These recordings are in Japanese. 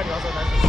下条色男子。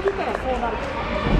すぎたらそうなる。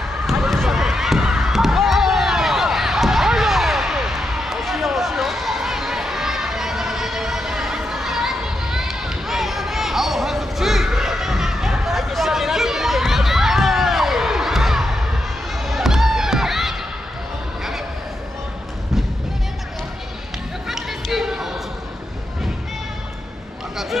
Platz und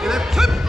Philipp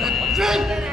入っ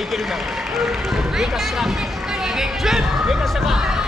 っいけるんだ上か下。上か下か。